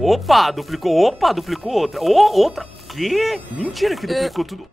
Opa, duplicou. Opa, duplicou outra. Ô, outra. Que? Mentira que duplicou tudo.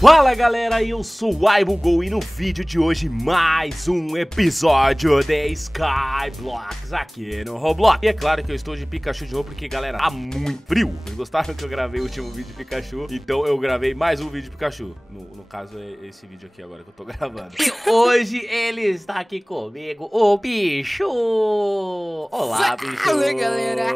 Fala galera, eu sou o iBugol e no vídeo de hoje mais um episódio de Skyblocks aqui no Roblox. E é claro que eu estou de Pikachu de novo porque galera, tá muito frio. Vocês gostaram que eu gravei o último vídeo de Pikachu? Então eu gravei mais um vídeo de Pikachu. No, no caso é esse vídeo aqui agora que eu tô gravando. E hoje ele está aqui comigo, o Pichu Olá Pichu Fala galera.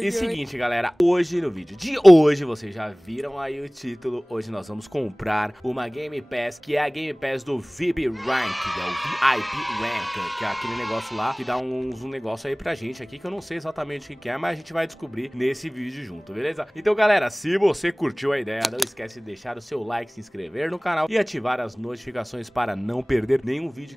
E seguinte galera, hoje no vídeo de hoje vocês já viram aí o título. Hoje nós vamos comprar uma Game Pass, que é a Game Pass do VIP Rank, é o VIP Rank, que é aquele negócio lá que dá uns, um negócio aí pra gente aqui, que eu não sei exatamente o que é, mas a gente vai descobrir nesse vídeo junto, beleza? Então, galera, se você curtiu a ideia, não esquece de deixar o seu like, se inscrever no canal e ativar as notificações para não perder nenhum vídeo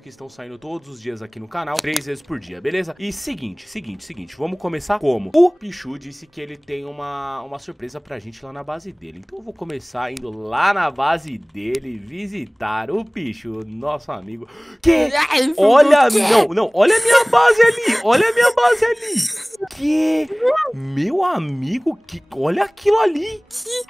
que estão saindo todos os dias aqui no canal, três vezes por dia, beleza? E seguinte, seguinte, seguinte, vamos começar como? O Pichu disse que ele tem uma, uma surpresa pra gente lá na base dele, então eu vou começar indo lá na na base dele visitar o bicho, nosso amigo. Que? Olha, não, não, olha a minha base ali, olha a minha base ali. Que? Meu amigo, que olha aquilo ali.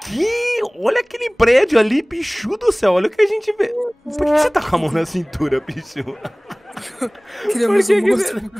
Que? Olha aquele prédio ali, bicho do céu, olha o que a gente vê. Por que você tá com a mão na cintura, bicho? Criamos um monstro.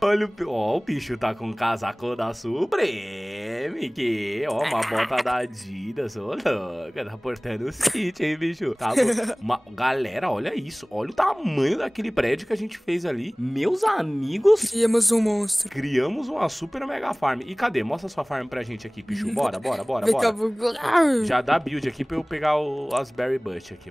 Olha o, ó, o bicho tá com um casaco da Supreme, que, ó, uma bota da Adidas, ô louca, tá portando o City, hein, bicho. Tá, uma, galera, olha isso, olha o tamanho daquele prédio que a gente fez ali. Meus amigos... Criamos um monstro. Criamos uma super mega farm. E cadê? Mostra sua farm pra gente aqui, bicho. Bora, bora, bora, bora. Já dá build aqui pra eu pegar o, as Berry Bush aqui,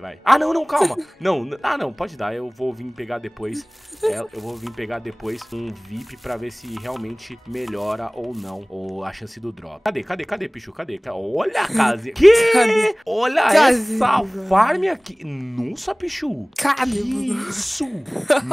vai. Ah, não, não, calma. Não, ah, não, pode dar, eu vou vir pegar depois, é, eu vou vir pegar depois um VIP pra ver se realmente melhora ou não ou a chance do drop. Cadê, cadê, cadê, Pichu? Cadê? Olha a casa. Que? Cadê? Olha essa farm aqui. Nossa, Pichu. Cadê? Que isso?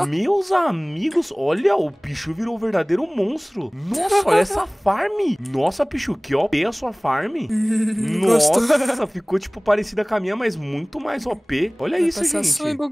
Meus amigos, olha, o Pichu virou um verdadeiro monstro. Nossa, olha essa farm. Nossa, Pichu, que OP a sua farm. Nossa, ficou tipo parecida com a minha, mas muito mais OP. Olha Vai isso, gente. Sonho, que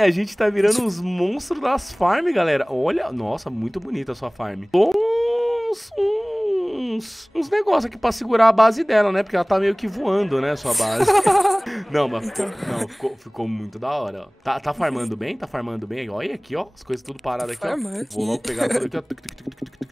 a gente tá virando os monstros das farm, galera. Olha, nossa, muito bonita a sua farm. Uns, uns, uns negócios aqui pra segurar a base dela, né? Porque ela tá meio que voando, né, sua base. não, mas ficou, não, ficou, ficou, muito da hora, ó. Tá, tá farmando bem? Tá farmando bem? Olha aqui, ó, as coisas tudo paradas aqui, ó. Vou logo pegar tudo aqui, ó.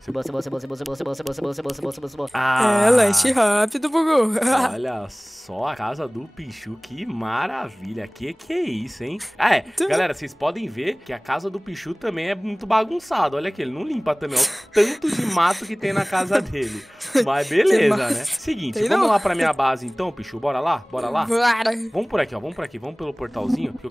Cebola, cebola, cebola, cebola, cebola, cebola, cebola, cebola, cebola, cebola, cebola. Ah, é, lanche rápido, Bugu. Olha só a casa do Pichu, que maravilha. Que que é isso, hein? Ah, é, galera, vocês podem ver que a casa do Pichu também é muito bagunçada. Olha aqui, ele não limpa também, ó, o tanto de mato que tem na casa dele. Mas beleza, né? Seguinte, tem vamos não? lá pra minha base então, Pichu, bora lá? Bora lá? Bora. Vamos por aqui, ó, vamos por aqui, vamos pelo portalzinho, que eu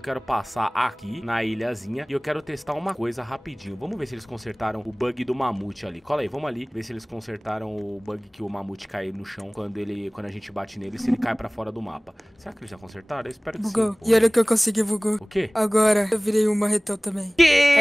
quero passar aqui na ilhazinha e eu quero testar uma coisa rapidinho. Vamos ver se eles consertaram o bug do mamute ali. Cola aí, vamos ali ver se eles consertaram o bug que o mamute cai no chão quando ele quando a gente bate nele, se ele cai pra fora do mapa. Será que eles já consertaram? Eu espero que bugou. sim. E olha o que eu consegui, bugou. O quê? Agora eu virei um marretão também. Que?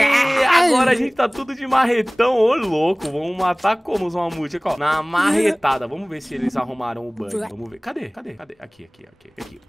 Agora a gente tá tudo de marretão, ô louco. Vamos matar como os mamute aqui, ó. Na marretada. Vamos ver se eles arrumaram o bug. Vamos ver. Cadê? Cadê? Cadê? Aqui, aqui, aqui. Aqui.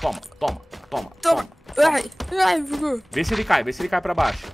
Toma, toma, toma. Toma. toma. Ai, ai, bugou. Vê se ele cai, vê se ele cai pra baixo.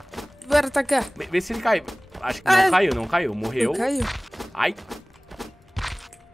Bora atacar. Vê, vê se ele cai. Acho que não ah, caiu, não caiu. Morreu. Não caiu. Ai.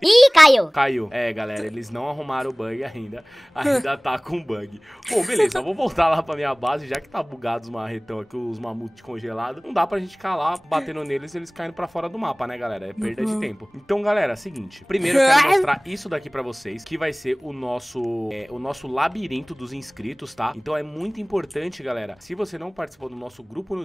Ih, caiu. Caiu. É, galera, eles não arrumaram o bug ainda. Ainda tá com bug. Bom, beleza, eu vou voltar lá pra minha base, já que tá bugado os marretão aqui, os mamutes congelados. Não dá pra gente ficar lá batendo neles e eles caindo pra fora do mapa, né, galera? É perda uhum. de tempo. Então, galera, seguinte. Primeiro eu quero mostrar isso daqui pra vocês, que vai ser o nosso, é, o nosso labirinto dos inscritos, tá? Então é muito importante, galera. Se você não participou do nosso grupo no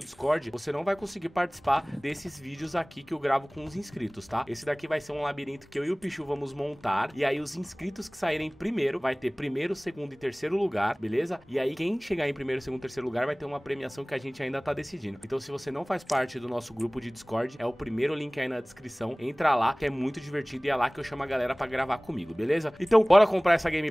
Discord, você não vai conseguir participar desses vídeos aqui que eu gravo com os inscritos, tá? Esse daqui vai ser um labirinto que eu e o Vamos montar. E aí os inscritos que saírem primeiro vai ter primeiro, segundo e terceiro lugar, beleza? E aí quem chegar em primeiro, segundo e terceiro lugar vai ter uma premiação que a gente ainda tá decidindo. Então se você não faz parte do nosso grupo de Discord, é o primeiro link aí na descrição. Entra lá, que é muito divertido e é lá que eu chamo a galera pra gravar comigo, beleza? Então bora comprar essa Game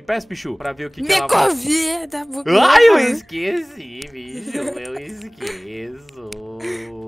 Pass, Pichu, pra ver o que, Me que ela convida, vai... Ai, eu esqueci, bicho, eu esqueço.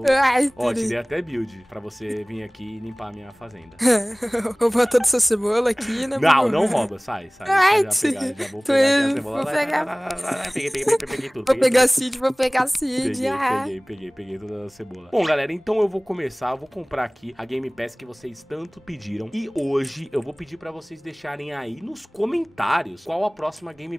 Ai, Ó, te dei até build pra você vir aqui e limpar a minha fazenda. Roubar toda essa cebola aqui, né? Não, não rouba, sai, sai. Ai, já, pegar, já vou pegar a indo, cebola. vou pegar. Peguei, peguei, peguei, peguei tudo. Vou pegar seed, vou pegar seed. Peguei, ah. peguei, peguei, peguei toda a cebola. Bom, galera, então eu vou começar, eu vou comprar aqui a Game Pass que vocês tanto pediram. E hoje eu vou pedir pra vocês deixarem aí nos comentários qual a próxima Game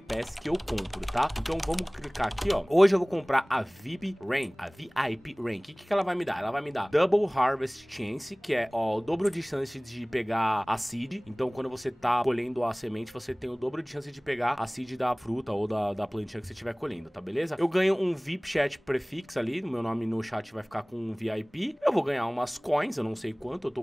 Pass que eu compro, tá? Então vamos clicar aqui, ó. Hoje eu vou comprar a VIP Rank, a VIP Rank. O que, que ela vai me dar? Ela vai me dar Double Harvest Chance, que é, ó, o dobro de chance de pegar a seed. Então quando você tá colhendo a semente, você tem o dobro de chance de pegar a seed da fruta ou da, da plantinha que você estiver colhendo, tá beleza? Eu ganho um VIP Chat Prefix ali, meu nome no chat vai ficar com um VIP. Eu vou ganhar umas coins, eu não sei quanto, eu tô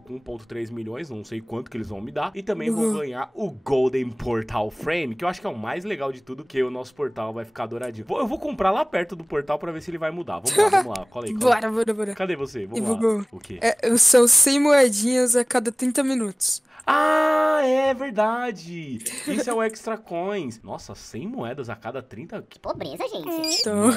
com 1.3 milhões, não sei quanto que eles vão me dar. E também vou Uhum. ganhar o Golden Portal Frame, que eu acho que é o mais legal de tudo, que o nosso portal vai ficar douradinho. Vou- Eu vou comprar lá perto do portal pra ver se ele vai mudar. Vamos lá, vamos lá. Cola aí, cola aí. Bora, bora, bora. Cadê você? E Vamos vou- lá. O quê? É, são 100 moedinhas a cada 30 minutos. Ah, é verdade. Isso é o Extra Coins. Nossa, 100 moedas a cada 30. Que Pobreza, gente. Então,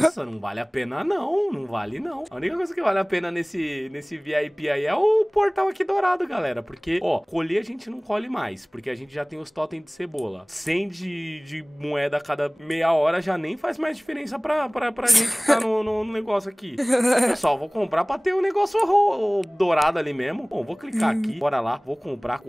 Nossa, não vale a pena não, não vale não. A única coisa que vale a pena nesse, nesse VIP aí é o portal aqui dourado, galera. Porque, ó, colher a gente não colhe mais, porque a gente já tem os totens de cebola. 100 de, de moeda a cada meia hora já nem faz mais diferença pra, pra, pra gente ficar no, no- no negócio aqui. Pessoal, vou comprar pra ter o negócio ro- dourado ali mesmo. Bom, vou clicar aqui, bora lá, vou comprar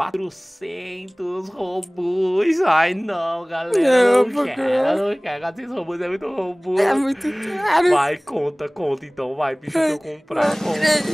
400 robôs. Ai, não, galera, Não, não, por quero, não quero. 400 robôs é muito robô. é muito caro. Vai, conta, conta então, vai, bicho, que eu comprar. Conta. 3,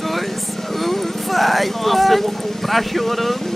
2, 1, vai, Nossa, vai. eu vou comprar chorando.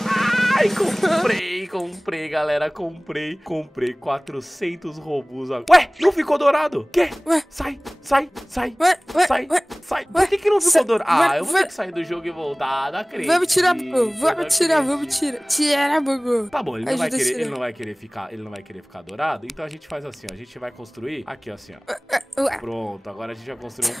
Ai, comprei, comprei, galera, comprei. Comprei 400 robôs agora. Ué, não ficou dourado? Quê? Ué? Sai, sai, sai. Ué, ué, sai, ué. sai. ué. Por que, que não ficou dourado? Ah, eu vou ter que sair do jogo e voltar, não acredito. Vamos tirar, Vamos tirar, vamos tirar. Tira, Bugu. Tá bom, ele não, vai querer, ele não vai querer ficar, ele não vai querer ficar dourado, então a gente faz assim, ó, a gente vai construir aqui, ó, assim, ó. Ué, Pronto, agora a gente vai construir um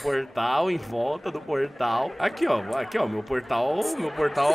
portal em volta do portal. Aqui, ó, aqui, ó, meu portal, meu portal,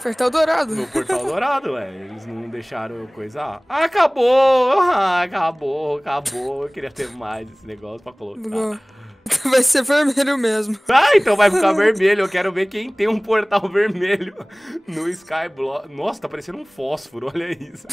Portal dourado. meu portal dourado, ué. Eles não deixaram eu coisar. Ah, acabou! Ah, acabou, acabou. Eu queria ter mais esse negócio pra colocar. Bugu. Vai ser vermelho mesmo. Ah, então vai ficar vermelho. Eu quero ver quem tem um portal vermelho no Skyblock. Nossa, tá parecendo um fósforo, olha isso.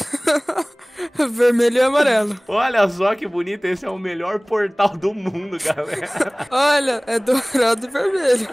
Vermelho e amarelo. Olha só que bonito, esse é o melhor portal do mundo, galera. Olha, é dourado e vermelho.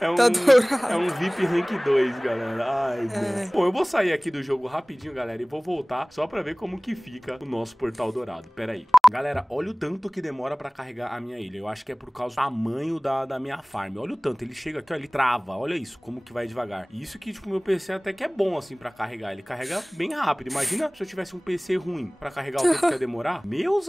É um, Tá dourado. é um VIP Rank 2, galera. Ai, Deus. Bom, eu vou sair aqui do jogo rapidinho, galera, e vou voltar só pra ver como que fica o nosso portal dourado. Pera aí. Galera, olha o tanto que demora pra carregar a minha ilha. Eu acho que é por causa do tamanho da, da minha farm. Olha o tanto. Ele chega aqui, ó, ele trava. Olha isso, como que vai devagar. E isso que, tipo, meu PC até que é bom, assim, pra carregar. Ele carrega bem rápido. Imagina se eu tivesse um PC ruim pra carregar o tempo que ia demorar. Meus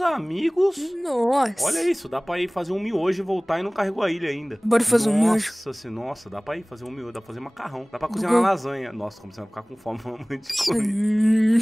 amigos... Nossa. Olha isso, dá pra ir fazer um miojo e voltar e não carregou a ilha ainda. Bora fazer um miojo. Nossa, se- nossa, dá pra ir fazer um miojo, dá pra fazer macarrão, dá pra cozinhar Uhum. uma lasanha. Nossa, começando a ficar com fome, de comida. Hum,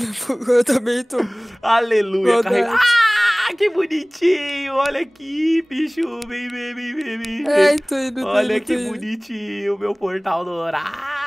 eu também tô. Aleluia. Ah, que bonitinho, olha aqui, bicho, vem, vem, vem, vem, vem. Ai, tô indo, tô Olha indo, que indo. bonitinho, meu portal dourado.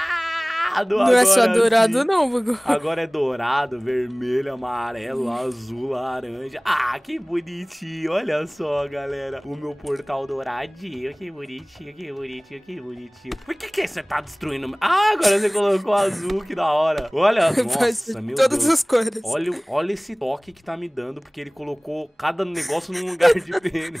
Não é só dourado, sim. não, Bugu. Agora é dourado, vermelho, amarelo, azul, laranja. Ah, que bonitinho. Olha só, galera. O meu portal douradinho. Que bonitinho, que bonitinho, que bonitinho. Por que que você tá destruindo? Ah, agora você colocou azul, que da hora. Olha, nossa, meu todas Deus. as cores. Olha, olha esse toque que tá me dando, porque ele colocou cada negócio num lugar diferente.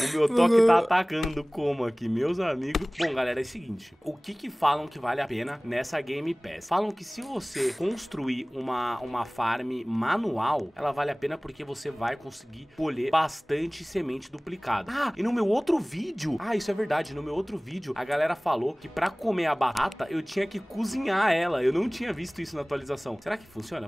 o meu toque tá atacando como aqui, meus amigos. Bom, galera, é o seguinte. O que que falam que vale a pena nessa Game Pass? Falam que se você construir uma, uma farm manual, ela vale a pena porque você vai conseguir colher bastante semente duplicada. Ah, e no meu outro vídeo... Ah, isso é verdade. No meu outro vídeo, a galera falou que pra comer a batata, eu tinha que cozinhar ela. Eu não tinha visto isso na atualização. Será que funciona?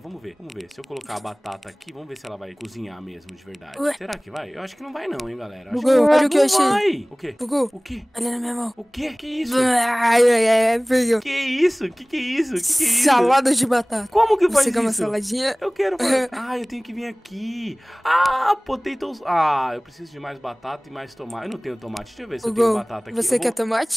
Vamos ver. Vamos ver. Se eu colocar a batata aqui, vamos ver se ela vai cozinhar mesmo de verdade. Ué. Será que vai? Eu acho que não vai não, hein, galera. Que olha o que eu achei. O quê? Bugu, O quê? olha na minha mão. O quê? Que isso? Ai, ai, ai, pegou. Que isso? Que que é isso? Que que é isso? Salada de batata. Como que faz Você quer uma isso? saladinha? Eu quero fazer. Ah, eu tenho que vir aqui. Ah, potatoes. Ah, eu preciso de mais batata e mais tomate. Eu não tenho tomate. Deixa eu ver se eu tenho batata aqui. você Eu quer vou- tomate?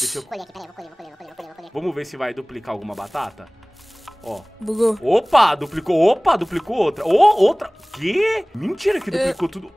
Deixa eu... Vou colher aqui, peraí, vou colher, vou colher, vou colher, vou colher, vou colher. Vamos ver se vai duplicar alguma batata. Ó. Bugu. Opa, duplicou. Opa, duplicou outra. Ô, outra. Que? Mentira que duplicou tudo.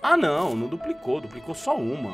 Ah, não, não duplicou. Duplicou só uma.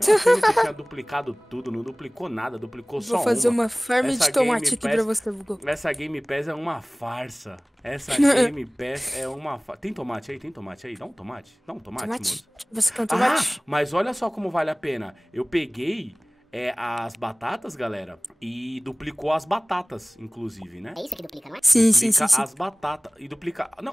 Tinha duplicado tudo, não duplicou nada, duplicou só Vou fazer uma. uma farm Essa de tomate aqui pra você, Google. Essa Game Pass é uma farsa. Essa Game Pass é uma farsa. Tem tomate aí? Tem tomate aí? Dá um tomate? Dá um tomate, Tomate? moço. Você quer um Ah, tomate? mas olha só como vale a pena. Eu peguei é, as batatas, galera, e duplicou as batatas, inclusive, né? É isso que duplica, não é? sim, sim, duplica sim, sim. as batatas. E duplica. Não,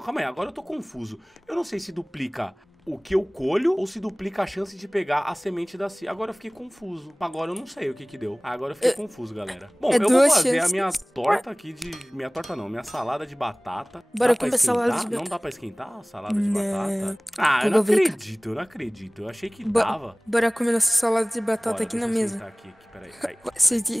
calma aí, agora eu tô confuso. Eu não sei se duplica o que eu colho ou se duplica a chance de pegar a semente da cia. Agora eu fiquei confuso. Agora eu não sei o que que deu. Agora eu fiquei confuso, galera. Bom, é eu vou fazer a chances. minha torta aqui de. Minha torta não, minha salada de batata. Bora Dá comer salada de esquentar? Não batata. dá pra esquentar a salada de Não. batata? Ah, eu não acredito, eu não acredito. Eu achei que Bo- dava. Bora comer nossa salada de batata Bora, aqui na mesa. Aqui, aqui, peraí. Aí. Sentei,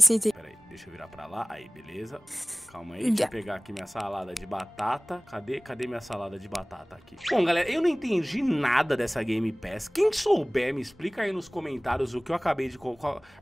sentei. Peraí, deixa eu virar pra lá. Aí, beleza. Calma aí, deixa eu pegar aqui minha salada de batata. Cadê? Cadê minha salada de batata aqui? Bom, galera, eu não entendi nada dessa Game Pass. Quem souber, me explica aí nos comentários o que eu acabei de.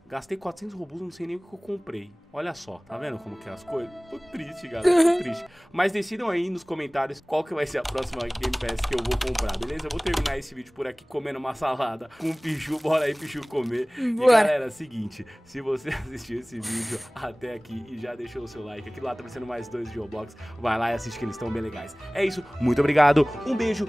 Gastei 400 robôs, não sei nem o que eu comprei. Olha só, tá vendo como que é as coisas? Tô triste, galera, tô triste. Mas decidam aí nos comentários qual que vai ser a próxima Game Pass que eu vou comprar, beleza? Eu vou terminar esse vídeo por aqui comendo uma salada com Pichu. Bora aí, Pichu, comer. E Bora. galera, é o seguinte, se você assistiu esse vídeo até aqui e já deixou o seu like, aqui lá tá aparecendo mais dois Geobox, vai lá e assiste que eles estão bem legais. É isso, muito obrigado, um beijo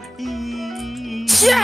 e... Tchau!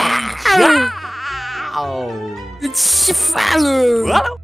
Te falo! Falou!